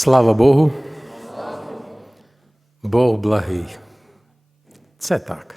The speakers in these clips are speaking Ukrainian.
Слава Богу. Бог благий. Це так.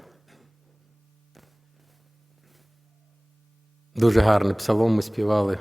Дуже гарний псалом ми співали.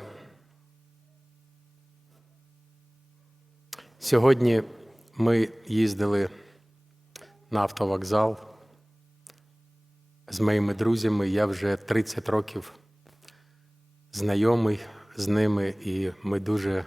Сьогодні ми їздили на автовокзал з моїми друзями. Я вже 30 років знайомий з ними, і ми дуже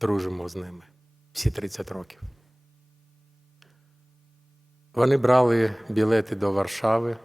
дружимо з ними всі 30 років. Вони брали білети до Варшави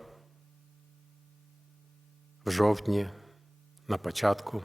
в жовтні на початку.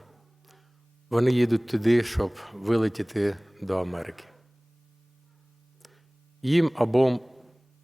Вони їдуть туди, щоб вилетіти до Америки. Їм обом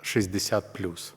60 плюс.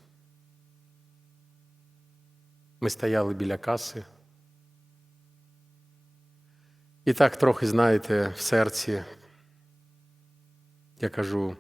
Ми стояли біля каси. І так трохи, знаєте, в серці я кажу,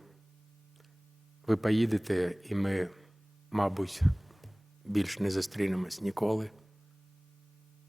ви поїдете, і ми, мабуть, більш не зустрінемось ніколи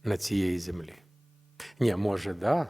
на цієї землі. Ні, може, да,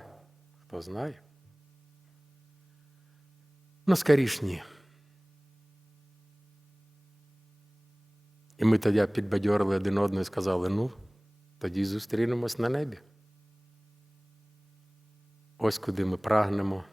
хто знає. Ну, скоріш ні. І ми тоді підбадьорили один одного і сказали: ну, тоді зустрінемось на небі. Ось куди ми прагнемо,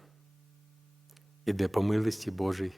іде по милості Божій,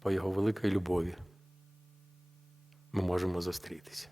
по Його великій любові. Ми можемо зустрітися.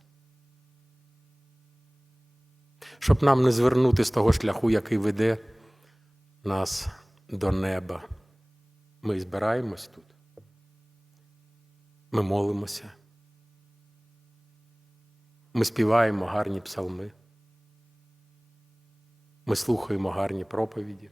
Щоб нам не звернути з того шляху, який веде нас до неба. Ми збираємось тут. Ми молимося. Ми співаємо гарні псалми. Ми слухаємо гарні проповіді.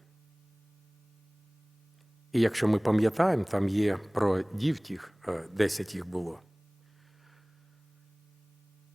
І якщо ми пам'ятаємо, там є про дівтіх, 10 їх було.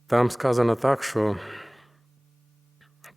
Там сказано так, що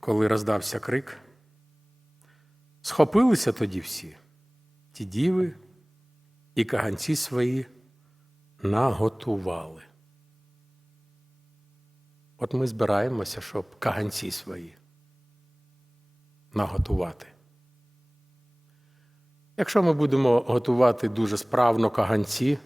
коли роздався крик, схопилися тоді всі, ті діви і каганці свої наготували. От ми збираємося, щоб каганці свої наготувати. Якщо ми будемо готувати дуже справно каганці,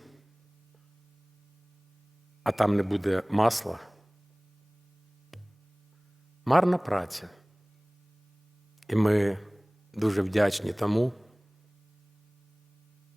а там не буде масла, марна праця. І ми дуже вдячні тому,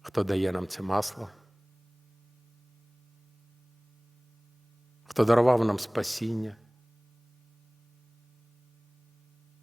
хто дає нам це масло, хто дарував нам спасіння.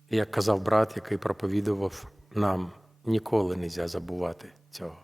І як казав брат, який проповідував, нам ніколи не можна забувати цього.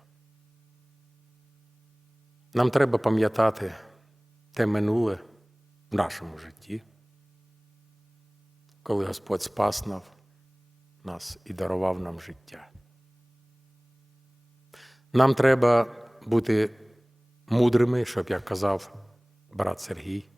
Нам треба пам'ятати те минуле в нашому житті, коли Господь спас нас і дарував нам життя. Нам треба бути мудрими, щоб, як казав брат Сергій,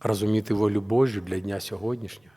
розуміти волю Божу для дня сьогоднішнього.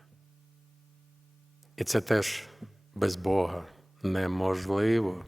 І це теж без Бога неможливо.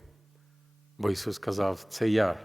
Бо Ісус сказав, це я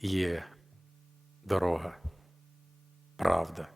є дорога, правда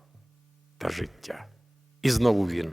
та життя. І знову Він.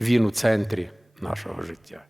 Він у центрі нашого життя.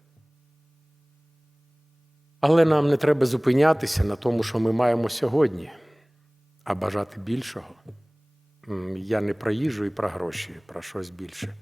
Але нам не треба зупинятися на тому, що ми маємо сьогодні, а бажати більшого. Я не про їжу і про гроші, про щось більше.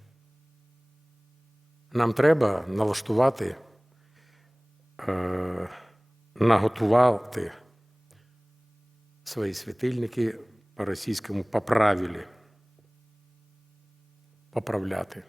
Нам треба налаштувати, е, наготувати свої світильники по-російському поправілі, поправляти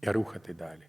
і рухати далі.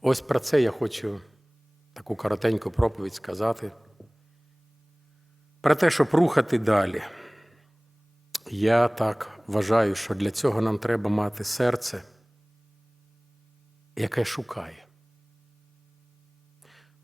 Ось про це я хочу таку коротеньку проповідь сказати. Про те, щоб рухати далі. Я так вважаю, що для цього нам треба мати серце яке шукає.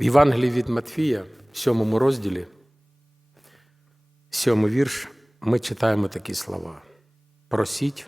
В Євангелії від Матфія, в сьомому розділі, сьомий вірш, ми читаємо такі слова: просіть,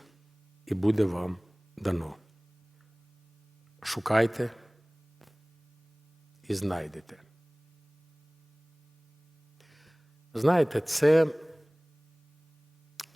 і буде вам дано. Шукайте і знайдете. Знаєте, це,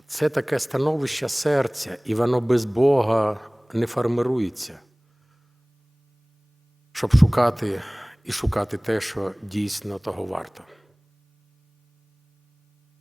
це таке становище серця, і воно без Бога не формирується. Щоб шукати і шукати те, що дійсно того варто.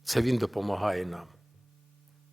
Це Він допомагає нам.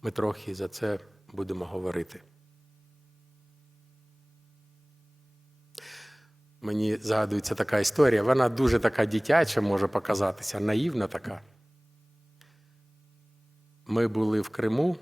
Ми трохи за це будемо говорити. Мені згадується така історія, вона дуже така дитяча може показатися, наївна така. Ми були в Криму,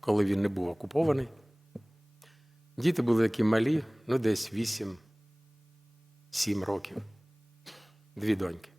коли він не був окупований. Діти були такі малі, ну десь 8-7 років. Дві доньки.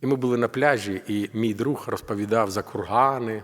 І ми були на пляжі, і мій друг розповідав за кургани,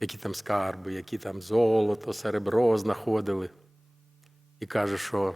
які там скарби, які там золото, серебро знаходили. І каже, що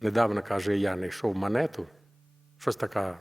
недавно, каже, я знайшов монету, щось така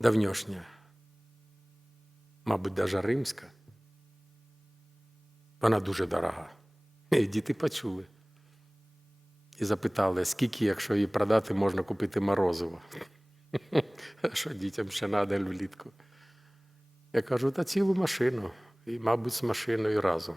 давньошня, мабуть, навіть римська. Вона дуже дорога. І діти почули. І запитали, скільки, якщо її продати, можна купити морозиво. Що дітям ще треба влітку? Я кажу, та цілу машину. І, мабуть, з машиною разом.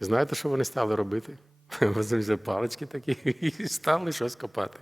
Знаєте, що вони стали робити? Возьмуть палички такі і стали щось копати.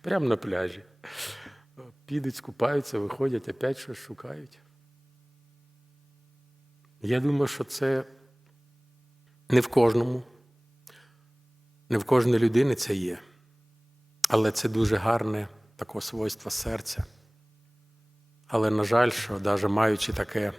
Прямо на пляжі. Підуть, скупаються, виходять, опять щось шукають. Я думаю, що це не в кожному, не в кожній людини це є. Але це дуже гарне таке свойство серця. Але, на жаль, що навіть маючи таке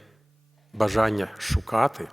бажання шукати,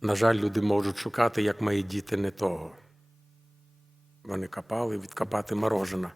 на жаль, люди можуть шукати, як мої діти, не того. Вони копали, відкопати морожена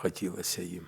хотілося їм.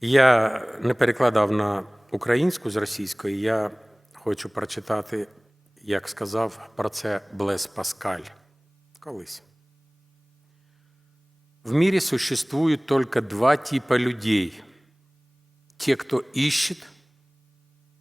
Я не перекладав на українську з російської, я хочу прочитати, як сказав про це Блес Паскаль колись. В мире существует только два типа людей. Те, кто ищет,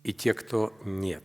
и те, кто нет.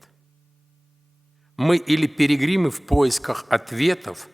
Мы или перегримы в поисках ответов,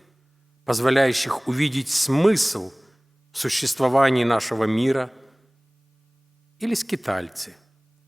позволяющих увидеть смысл в существовании нашего мира, или скитальцы,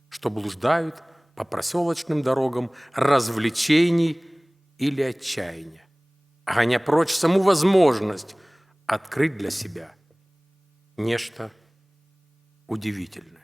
что блуждают по проселочным дорогам развлечений или отчаяния, гоня прочь саму возможность открыть для себя нечто удивительне.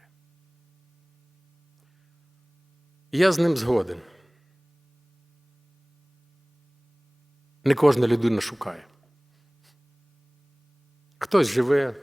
Я з ним згоден. Не кожна людина шукає. Хтось живе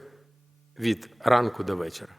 від ранку до вечора.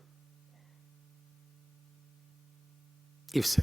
І все.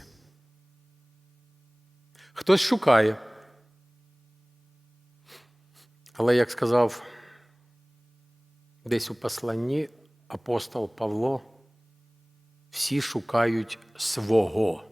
Хтось шукає. Але, як сказав десь у посланні апостол Павло, всі шукають свого,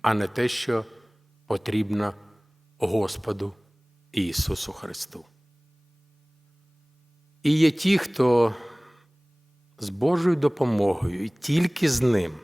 а не те, що потрібно Господу Ісусу Христу. І є ті, хто з Божою допомогою і тільки з ним.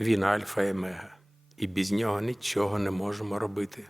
Він альфа і омега, і без нього нічого не можемо робити,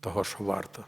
того, що варто.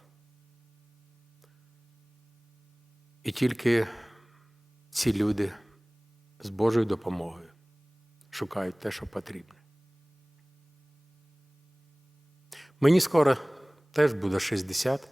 І тільки ці люди з Божою допомогою шукають те, що потрібне. Мені скоро теж буде 60.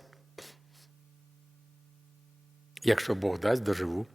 Якщо Бог дасть, доживу.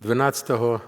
12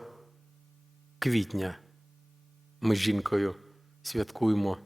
квітня ми з жінкою святкуємо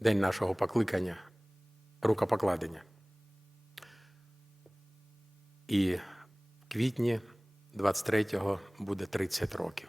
День нашого покликання, рукопокладення. І в квітні 23-го буде 30 років.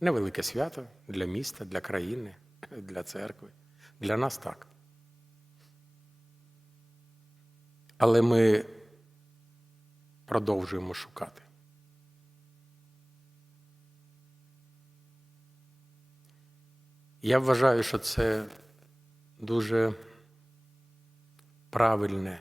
Невелике свято для міста, для країни, для церкви. Для нас так. Але ми продовжуємо шукати. Я вважаю, що це дуже правильне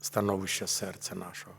становище серця нашого.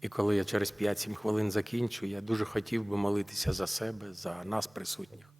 І коли я через 5-7 хвилин закінчу, я дуже хотів би молитися за себе, за нас присутніх.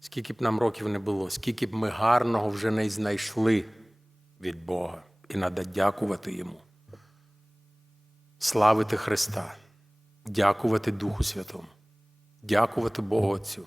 Скільки б нам років не було, скільки б ми гарного вже не знайшли від Бога, і треба дякувати Йому, славити Христа, дякувати Духу Святому, дякувати Богу Отцю,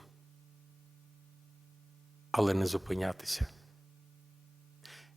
але не зупинятися.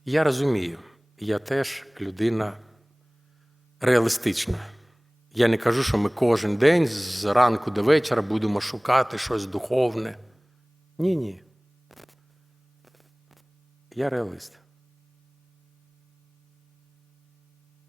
Я розумію, я теж людина реалістична. Я не кажу, що ми кожен день з ранку до вечора будемо шукати щось духовне. Ні, ні. Я реаліст.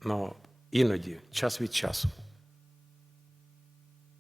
Но іноді, час від часу,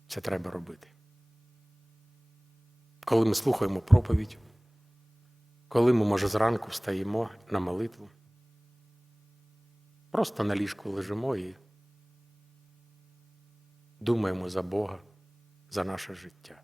це треба робити. Коли ми слухаємо проповідь, коли ми, може, зранку встаємо на молитву, просто на ліжку лежимо і думаємо за Бога, за наше життя.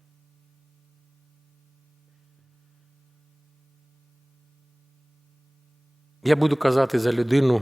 Я буду казати за людину,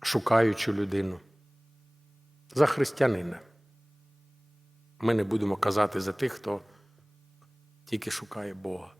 шукаючу людину, за християнина. Ми не будемо казати за тих, хто тільки шукає Бога.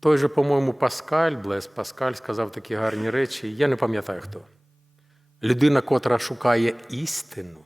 Той же, по-моєму, Паскаль, Блес Паскаль сказав такі гарні речі. Я не пам'ятаю хто. Людина, котра шукає істину,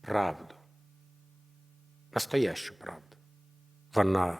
правду, настоящу правду, вона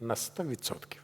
на 100%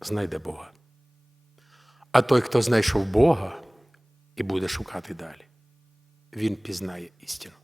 знайде Бога. А той, хто знайшов Бога і буде шукати далі, він пізнає істину.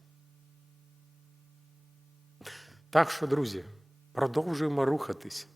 Так що, друзі, продовжуємо рухатись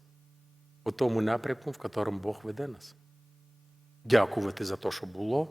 у тому напрямку, в якому Бог веде нас. Дякувати за те, що було.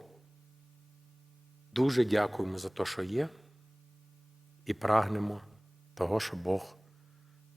Дуже дякуємо за те, що є, і прагнемо того, що Бог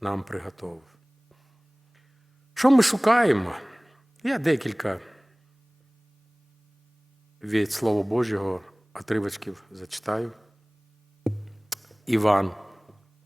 нам приготовив. Що ми шукаємо? Я декілька від Слова Божого отривочків зачитаю. Іван,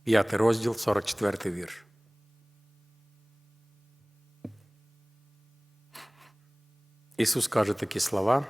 5 розділ, 44 вірш. Ісус каже такі слова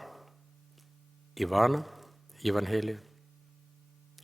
Івана, Євангелія.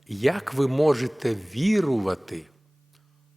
Як ви можете вірувати,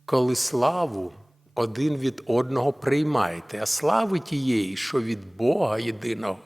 коли славу один від одного приймаєте, а слави тієї, що від Бога єдиного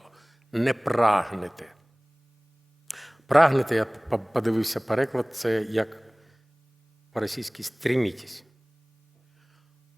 не прагнете? Прагнете, я подивився переклад, це як по-російськи стрімітесь.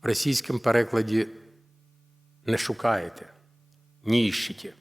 В російському перекладі не шукаєте, не іщите.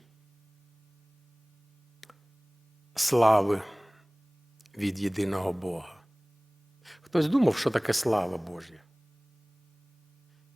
Слави від єдиного Бога. Хтось думав, що таке слава Божя?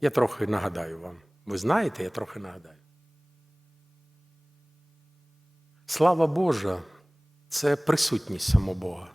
Я трохи нагадаю вам. Ви знаєте, я трохи нагадаю. Слава Божа це присутність самого Бога.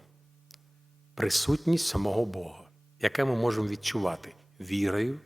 Присутність самого Бога, яке ми можемо відчувати вірою,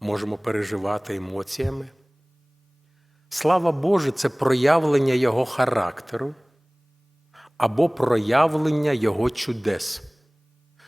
можемо переживати емоціями. Слава Божа це проявлення Його характеру або проявлення Його чудес.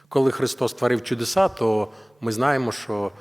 Коли Христос творив чудеса, то ми знаємо, що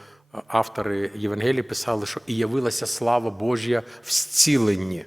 автори Євангелії писали, що і явилася слава Божя в зціленні.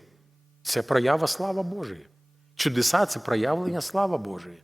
Це проява слава Божої. Чудеса це проявлення слава Божої.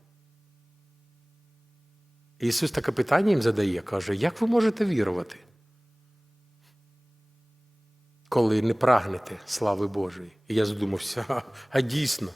Ісус таке питання їм задає, каже, як ви можете вірувати, коли не прагнете слави Божої? І я задумався, а, а дійсно,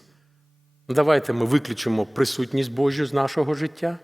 давайте ми виключимо присутність Божу з нашого життя,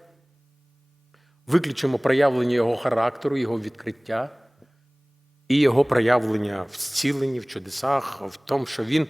виключимо проявлення Його характеру, Його відкриття і Його проявлення в зціленні, в чудесах, в тому, що Він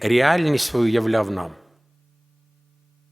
реальність свою являв нам.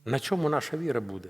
На чому наша віра буде?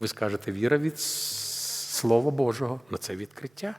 Ви скажете, віра від Слова Божого на це відкриття.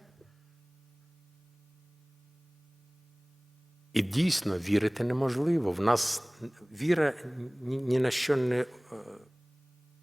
І дійсно вірити неможливо. В нас віра ні, на що не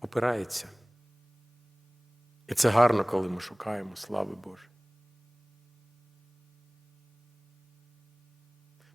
опирається. І це гарно, коли ми шукаємо слави Божої.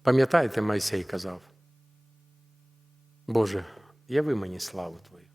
Пам'ятаєте, Майсей казав, Боже, яви мені славу Твою.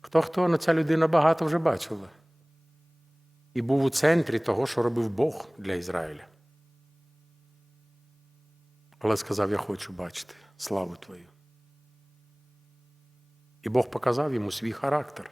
Хто хто на ця людина багато вже бачила і був у центрі того, що робив Бог для Ізраїля. Але сказав, я хочу бачити славу Твою. І Бог показав йому свій характер.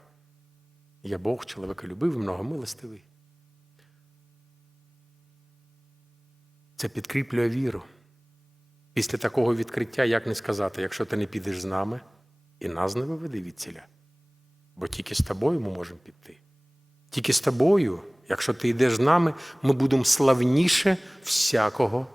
Я Бог чоловіколюбивий, многомилостивий. Це підкріплює віру. Після такого відкриття, як не сказати, якщо ти не підеш з нами і нас не виведи від ціля. бо тільки з тобою ми можемо піти. Тільки з тобою, якщо ти йдеш з нами, ми будемо славніше всякого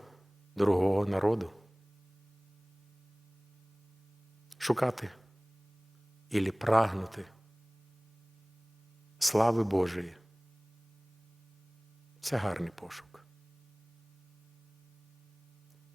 другого народу. Шукати і прагнути слави Божої. Це гарний пошук.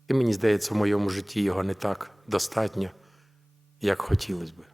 І мені здається, в моєму житті його не так достатньо, як хотілося би.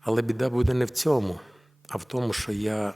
Але біда буде не в цьому, а в тому, що я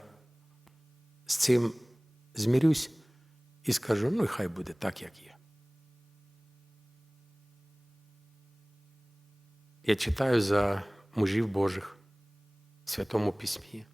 з цим змірюсь і скажу, ну і хай буде так, як є. Я читаю за мужів Божих в Святому Письмі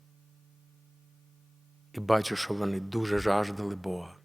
і бачу, що вони дуже жаждали Бога.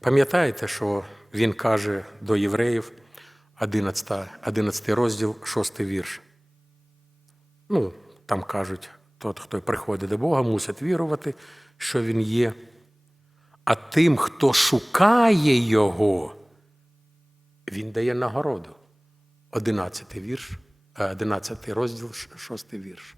Пам'ятаєте, що він каже до євреїв 11, 11 розділ, 6 вірш. Ну, там кажуть, тот, хто приходить до Бога, мусить вірувати, що Він є. А тим, хто шукає Його, Він дає нагороду. 11 вірш, 11 розділ, 6 вірш.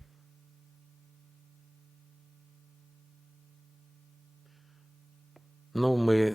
Ну, ми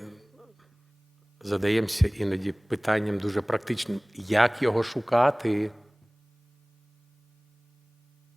задаємося іноді питанням дуже практичним, як його шукати.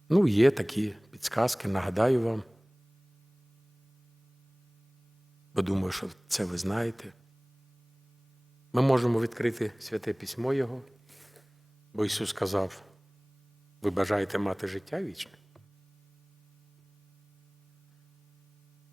Ну, є такі підсказки, нагадаю вам. Бо думаю, що це ви знаєте. Ми можемо відкрити святе письмо Його, бо Ісус сказав, ви бажаєте мати життя вічне.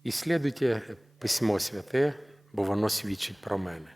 І слідуйте письмо святе, бо воно свідчить про мене.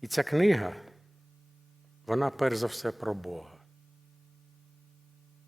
І ця книга, вона перш за все про Бога.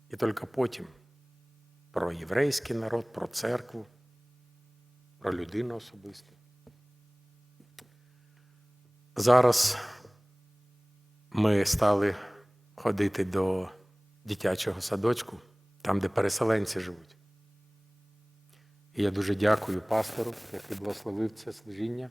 І тільки потім про єврейський народ, про церкву, про людину особисто. Зараз ми стали ходити до дитячого садочку, там, де переселенці живуть. І я дуже дякую пастору, який благословив це служіння.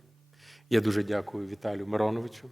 Я дуже дякую Віталію Мироновичу,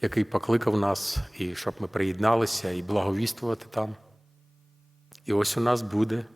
який покликав нас, і щоб ми приєдналися і благовіствувати там. І ось у нас буде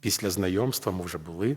після знайомства, ми вже були.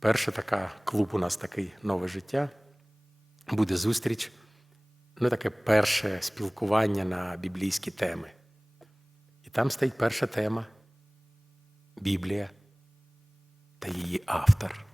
Перша така клуб у нас такий нове життя. Буде зустріч, ну таке перше спілкування на біблійські теми. І там стоїть перша тема Біблія та її автор.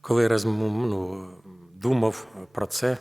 Коли я розм- ну, думав про це,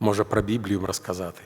може про Біблію розказати,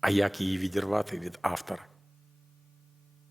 а як її відірвати від автора.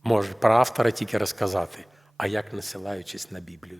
Може про автора тільки розказати, а як насилаючись на Біблію.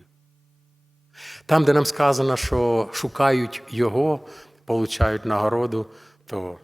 Там, де нам сказано, що шукають його, получають нагороду, то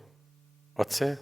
оце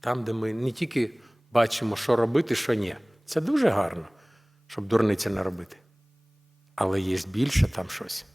там, де ми не тільки бачимо, що робити, що ні. Це дуже гарно, щоб дурниці не робити. Але є більше там щось.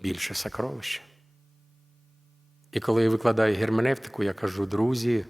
Більше сокровища. І коли я викладаю герменевтику, я кажу, друзі,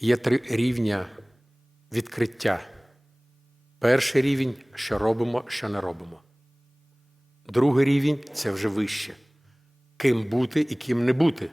є три рівня відкриття. Перший рівень, що робимо, що не робимо. Другий рівень це вже вище. Ким бути і ким не бути.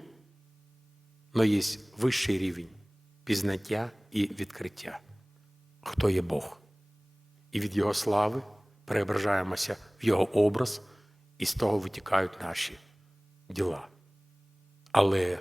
Но є вищий рівень пізнаття і відкриття. Хто є Бог? І від Його слави преображаємося в Його образ, і з того витікають наші діла. Але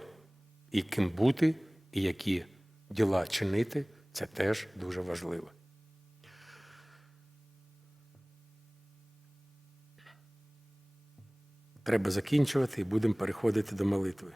і ким бути, і які діла чинити, це теж дуже важливо. Треба закінчувати і будемо переходити до молитви.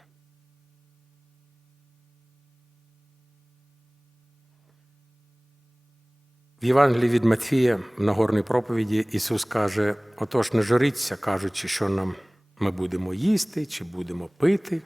В Євангелії від Матфія в Нагорній проповіді Ісус каже: отож, не журіться, кажучи, що нам ми будемо їсти чи будемо пити.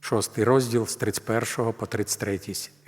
Шостий розділ з 31 по 33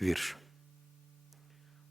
вірш.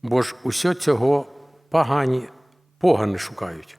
Бо ж усе цього погані, погани шукають.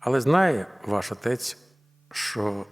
Але знає ваш отець, що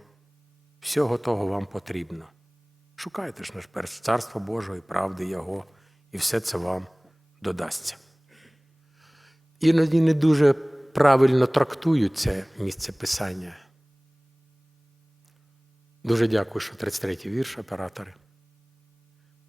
всього того вам потрібно. Шукайте ж наш перш царство Божого і правди Його, і все це вам додасться. Іноді не дуже правильно трактують це місце Писання. Дуже дякую, що 33-й вірш, оператори.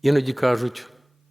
Іноді кажуть: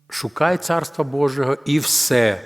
шукай царства Божого і все.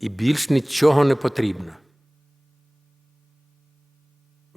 І більш нічого не потрібно.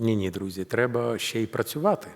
Ні, ні, друзі, треба ще й працювати,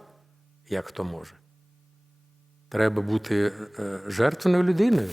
як хто може. Треба бути е, жертвеною людиною,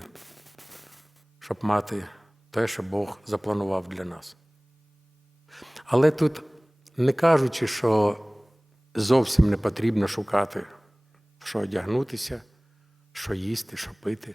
щоб мати те, що Бог запланував для нас. Але тут, не кажучи, що зовсім не потрібно шукати, що одягнутися, що їсти, що пити.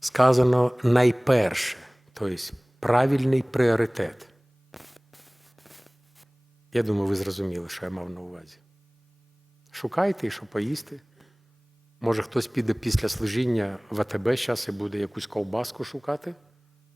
Сказано найперше, тобто правильний пріоритет. Я думаю, ви зрозуміли, що я мав на увазі. Шукайте і що поїсти. Може, хтось піде після служіння в АТБ зараз і буде якусь ковбаску шукати.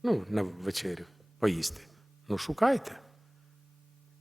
Ну, на вечерю поїсти. Ну, шукайте.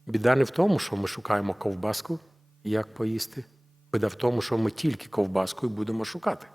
Біда не в тому, що ми шукаємо ковбаску, як поїсти. Біда в тому, що ми тільки ковбаску і будемо шукати.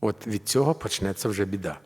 От від цього почнеться вже біда.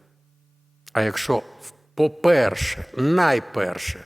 А якщо, по-перше, найперше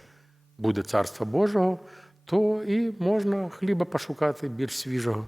буде царство Божого, то і можна хліба пошукати більш свіжого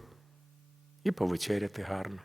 і повечеряти гарно,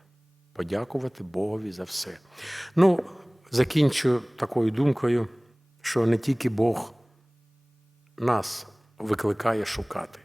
подякувати Богові за все. Ну, закінчу такою думкою, що не тільки Бог нас викликає шукати,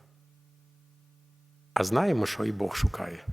а знаємо, що і Бог шукає.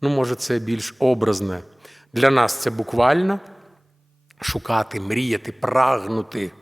Ну, може, це більш образне. Для нас це буквально шукати, мріяти, прагнути,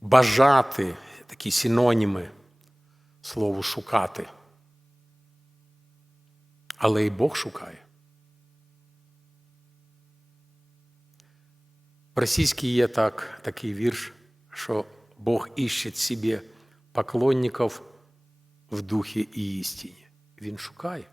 бажати такі синоніми слову шукати. Але і Бог шукає. В російській є так, такий вірш, що Бог іщить собі поклонників в духі і істині. Він шукає.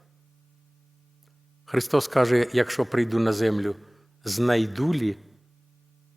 Христос каже, якщо прийду на землю, знайду лі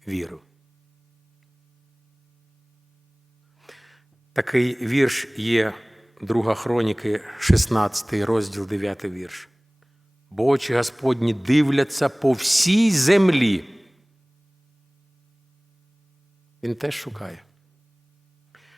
віру. Такий вірш є друга хроніки, 16 розділ, 9 вірш. Бо очі Господні дивляться по всій землі. Він теж шукає,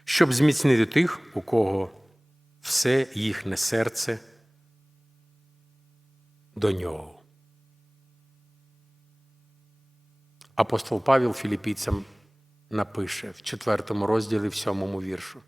щоб зміцнити тих, у кого все їхнє серце до нього. Апостол Павел філіпійцям напише в четвертому розділі, в сьомому віршу.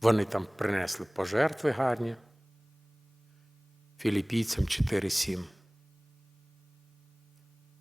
Вони там принесли пожертви гарні. Філіпійцям 4.7.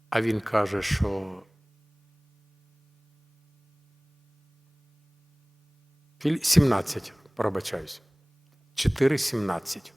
А він каже, що Філі- 17, пробачаюсь. 4.17.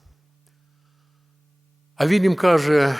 А він їм каже,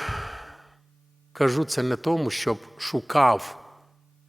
кажу це не тому, щоб шукав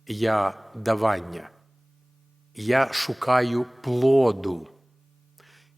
я давання. Я шукаю плоду.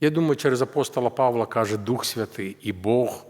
Я думаю, через апостола Павла каже Дух Святий і Бог,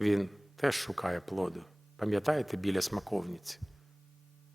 він теж шукає плоду. Пам'ятаєте біля смаковниці?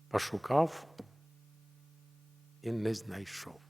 Пошукав і не знайшов.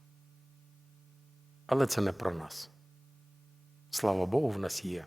Але це не про нас. Слава Богу, в нас є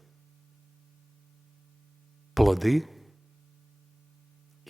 плоди,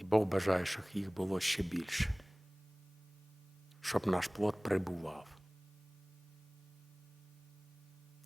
Бог бажає, щоб їх було ще більше, щоб наш плод прибував.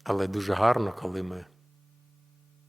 Але дуже гарно, коли ми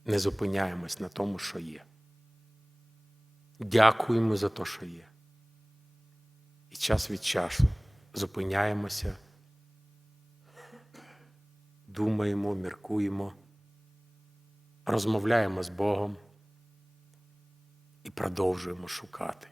не зупиняємось на тому, що є. Дякуємо за те, що є. І час від часу зупиняємося, думаємо, міркуємо, розмовляємо з Богом і продовжуємо шукати.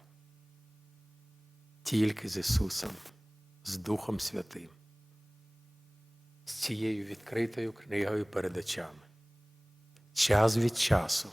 Тільки з Ісусом, з Духом Святим, з цією відкритою книгою перед очами. Час від часу.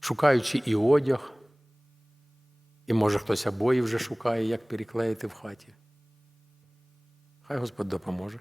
Шукаючи і одяг, і може хтось обої вже шукає, як переклеїти в хаті. Хай Господь допоможе.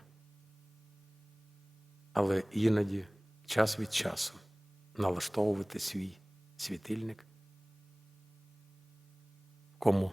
Але іноді час від часу налаштовувати свій світильник, кому,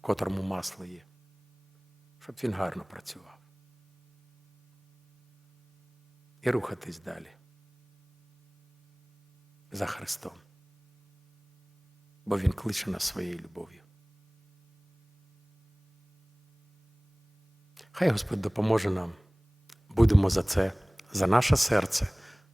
котрому масло є, щоб він гарно працював. І рухатись далі за Христом, бо Він кличе нас своєю любов'ю. Хай Господь допоможе нам. Будемо за це, за наше серце,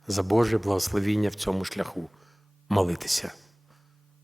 за Боже благословіння в цьому шляху молитися.